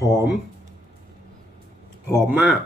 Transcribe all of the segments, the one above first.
หอม หอมมาก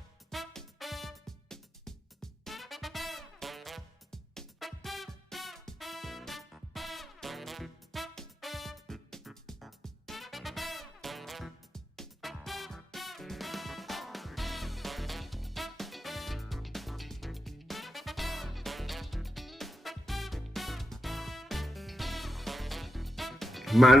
มัน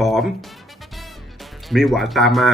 หอม มีหวานตามมา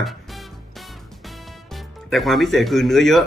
แต่ความพิเศษคือเนื้อเยอะ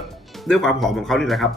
ด้วยความหอมของเขานี่แหละครับ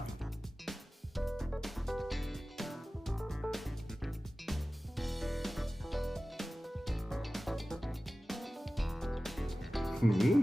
หืม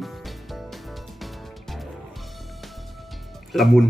ละมุน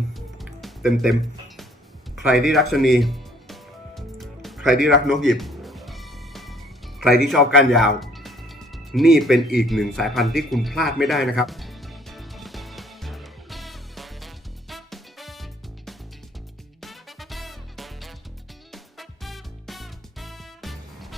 เต็มเต็มๆใครที่รักชนี ใครที่รักนกหยิบ ใครที่ชอบก้านยาว นี่เป็นอีกหนึ่งสายพันธุ์ที่คุณพลาดไม่ได้นะครับ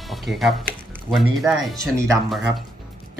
โอเคครับ วันนี้ได้ชะนีดำมาครับ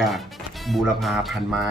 จากบูรพาพันไม้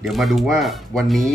เดี๋ยวมาดูว่าวันนี้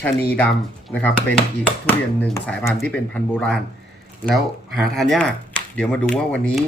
ชะนีดำนะครับ เป็นอีกทุเรียนหนึ่งสายพันธุ์ที่เป็นพันธุ์โบราณ แล้วหาทานยาก เดี๋ยวมาดูว่าวันนี้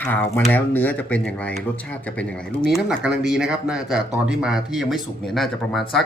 ผ่าออกมาแล้วเนื้อจะเป็นอย่างไรรสชาติจะเป็นอย่างไร ลูกนี้น้ำหนักกำลังดีนะครับ น่าจะตอนที่มาที่ยังไม่สุกเนี่ยน่าจะประมาณสัก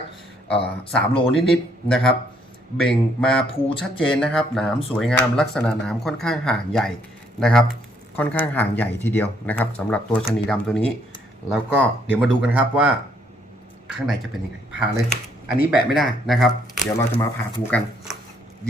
สามโลนิดๆนะครับ เบ่งมาภูชัดเจนนะครับหนามสวยงามลักษณะหนามค่อนข้างห่างใหญ่นะครับ ค่อนข้างห่างใหญ่ทีเดียวนะครับสำหรับตัวชนีดำตัวนี้ แล้วก็เดี๋ยวมาดูกันครับว่าข้างในจะเป็นยังไงผ่าเลย อันนี้แบะไม่ได้นะครับ เดี๋ยวเราจะมาผ่าภูกัน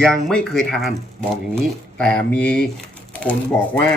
ยังไม่เคยทานบอกอย่างนี้ แต่มีคนบอกว่า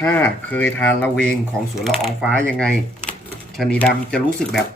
ถ้าเคยทานละเวงของสวนละอองฟ้ายังไงชนีดำจะรู้สึกแบบ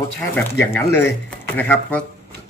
รสชาติแบบอย่างนั้นเลยนะครับ เพราะ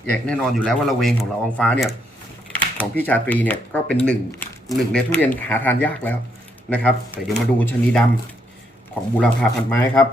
อย่างแน่นอนอยู่แล้วว่าละเวงของละอองฟ้าเนี่ยของพี่ชาตรีเนี่ยก็เป็นหนึ่งหนึ่งในทุเรียนหาทานยากแล้วนะครับ แต่เดี๋ยวมาดูชนีดำของบุราพาพันไม้ครับ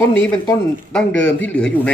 ต้นนี้เป็นต้นดั้งเดิมที่เหลืออยู่ใน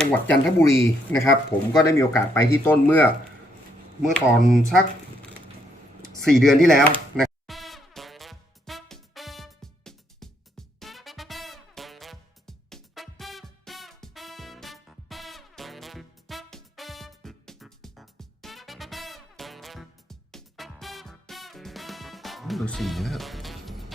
จังหวัดจันทบุรีนะครับ ผมก็ได้มีโอกาสไปที่ต้นเมื่อเมื่อตอนสักสี่เดือนที่แล้วนะ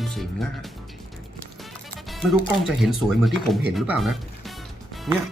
ดูสีนื้อฮะไม่รู้กล้องจะเห็นสวยเหมือนที่ผมเห็นหรือเปล่านะ เนี่ย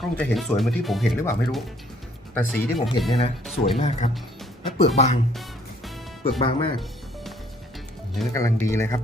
กล้องจะเห็นสวยเหมือนที่ผมเห็นหรือเปล่าไม่รู้ แต่สีที่ผมเห็นเนี่ยนะสวยมากครับ และเปลือกบาง เปลือกบางมาก เนื้อกำลังดีเลยครับ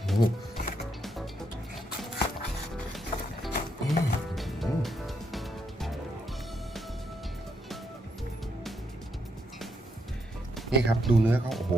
โอ้ นี่ครับดูเนื้อเขาโอ้โห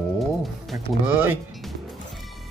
แม่คุณเอ้ย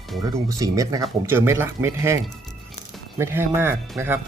โอ้โหแล้วดูสี่เม็ดนะครับ ผมเจอเม็ดละเม็ดแห้ง เม็ดแห้งมากนะครับ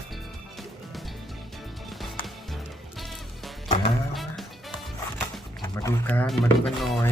มาดูกันมาดูกันหน่อย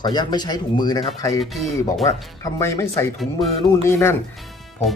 ขออนุญาตไม่ใช้ถุงมือนะครับ ใครที่บอกว่าทำไมไม่ใส่ถุงมือนู่นนี่นั่น ผม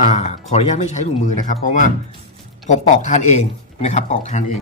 อ่า ขออนุญาตไม่ใช้ถุงมือนะครับ เพราะว่า ผมปอกทานเองนะครับปอกทานเอง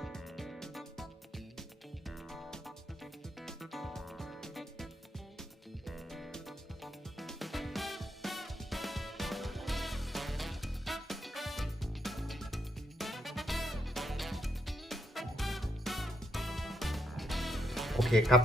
โอเคครับ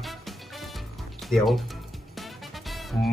เดี๋ยว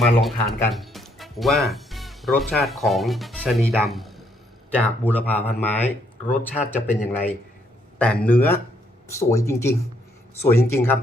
มาลองทานกัน ว่ารสชาติของชะนีดำ จากบูรพาพันไม้ รสชาติจะเป็นอย่างไร แต่เนื้อสวยจริง ๆ สวยจริง ๆครับ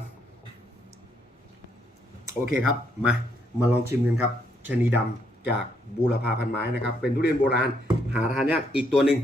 โอเคครับ มามาลองชิมกันครับชะนีดำจากบูรพาพันไม้นะครับ เป็นทุเรียนโบราณหาทานยากอีกตัวหนึ่ง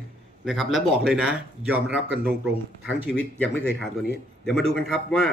นะครับ และบอกเลยนะ ยอมรับกันตรงๆ ทั้งชีวิตยังไม่เคยทานตัวนี้ เดี๋ยวมาดูกันครับว่า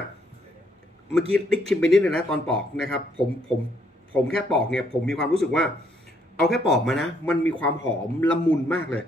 เมื่อกี้ได้ชิมไปนิดนึงนะตอนปอกนะครับ ผมผมผมแค่ปอกเนี่ย ผมมีความรู้สึกว่า เอาแค่ปอกมานะ มันมีความหอมละมุนมากเลย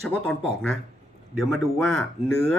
เฉพาะตอนปอกนะ เดี๋ยวมาดูว่าเนื้อ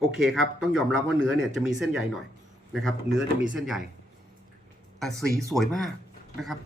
โอเคครับ ต้องยอมรับว่าเนื้อเนี่ยจะมีเส้นใยหน่อยนะครับ เนื้อจะมีเส้นใยแต่สีสวยมากนะครับ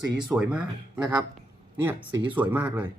สีสวยมากนะครับ เนี่ยสีสวยมากเลย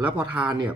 แล้วพอทานเนี่ย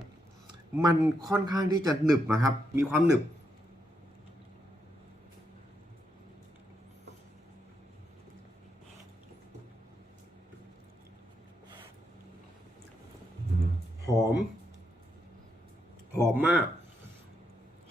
มันค่อนข้างที่จะหนึบนะครับ มีความหนึบ หอม หอมมาก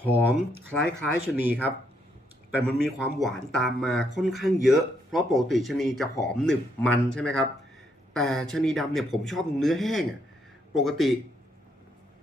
หอมคล้ายๆชะนีครับ แต่มันมีความหวานตามมาค่อนข้างเยอะ เพราะปกติชะนีจะหอมหนึบมันใช่ไหมครับ แต่ชะนีดำเนี่ยผมชอบเนื้อแห้งอะปกติ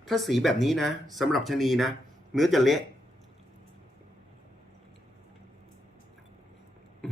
ถ้าสีแบบนี้นะสำหรับชะนีนะ เนื้อจะเละ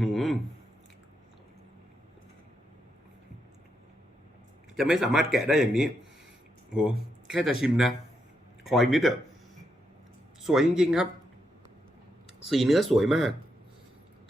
หือจะไม่สามารถแกะได้อย่างนี้ โหแค่จะชิมนะ ขออีกนิดเถอะสวยจริง ๆ ครับ สีเนื้อสวยมาก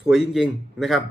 สวยจริง ๆ นะครับ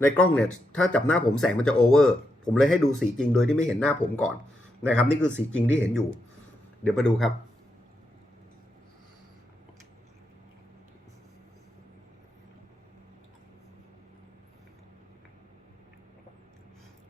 ในกล้องเนี่ย ถ้าจับหน้าผมแสงมันจะโอเวอร์ ผมเลยให้ดูสีจริงโดยที่ไม่เห็นหน้าผมก่อนนะครับ นี่คือสีจริงที่เห็นอยู่ เดี๋ยวมาดูครับ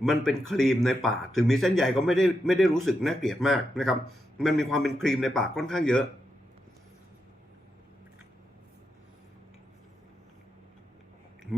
มันเป็นครีมในปากถึงมีเส้นใยก็ไม่ได้ไม่ได้รู้สึกน่าเกลียดมากนะครับ มันมีความเป็นครีมในปากค่อนข้างเยอะ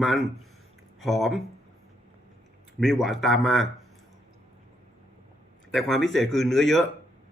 มันหอม มีหวานตามมา แต่ความพิเศษคือเนื้อเยอะ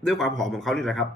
ด้วยความหอมของเขานี่แหละครับ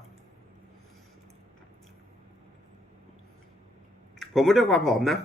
ผมไม่ได้ความหอมนะ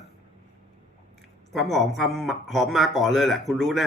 ความหอมความหอมมาก่อนเลยแหละ คุณรู้แน่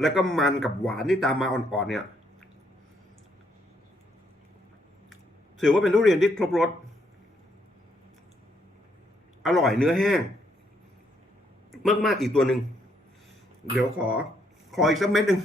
แล้วก็มันกับหวานที่ตามมาอ่อนๆเนี่ย ถือว่าเป็นทุเรียนที่ครบรส อร่อยเนื้อแห้ง มากๆอีกตัวหนึ่ง เดี๋ยวขอ ขออีกสักเม็ดหนึ่ง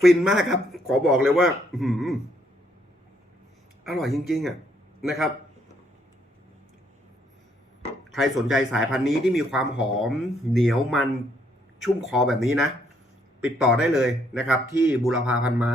ฟินมากครับ ขอบอกเลยว่า อือร่อยจริง ๆ อะนะครับ ใครสนใจสายพันธุ์นี้ที่มีความหอมเหนียวมันชุ่มคอแบบนี้นะ ติดต่อได้เลยนะครับ ที่บุรพาพันไม้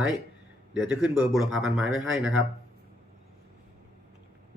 เดี๋ยวจะขึ้นเบอร์บุรพาพันไม้ไว้ให้นะครับ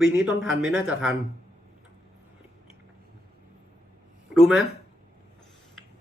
ปีนี้ต้นพันไม่น่าจะทันรู้ไหม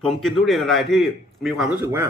ผมกินทุเรียนอะไรที่มีความรู้สึกว่า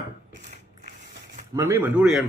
มันไม่เหมือนทุเรียน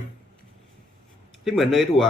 ที่เหมือนเนยถั่ว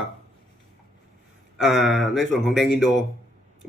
ในส่วนของแดงอินโด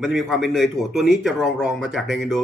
มันจะมีความเป็นเนยถั่ว ตัวนี้จะรองรองมาจากแดงอินโด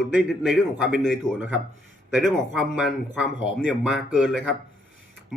ในเรื่องของความเป็นเนยถั่วนะครับ แต่เรื่องของความมันความหอมเนี่ยมาเกินเลยครับ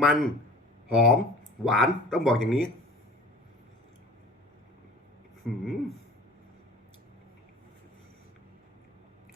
มันหอมหวานต้องบอกอย่างนี้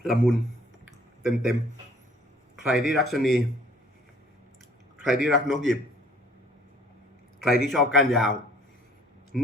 ละมุน เต็มเต็มๆใครที่รักชะนี ใครที่รักนกหยิบ ใครที่ชอบก้านยาว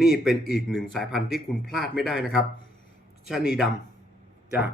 นี่เป็นอีกหนึ่งสายพันธุ์ที่คุณพลาดไม่ได้นะครับชะนีดำจาก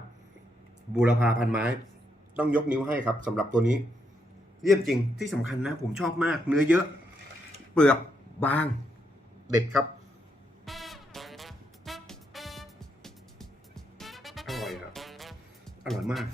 บูรพาพันไม้ ต้องยกนิ้วให้ครับสำหรับตัวนี้ เยี่ยมจริงที่สำคัญนะ ผมชอบมากเนื้อเยอะ เปลือกบาง เด็ดครับอร่อยครับอร่อยมาก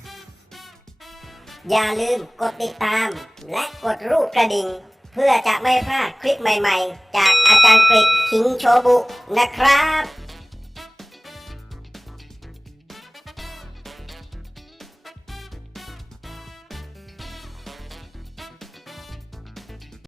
อย่าลืมกดติดตาม และกดรูปกระดิ่ง เพื่อจะไม่พลาดคลิปใหม่ๆ จากอาจารย์กริกคิงโชบุนะครับ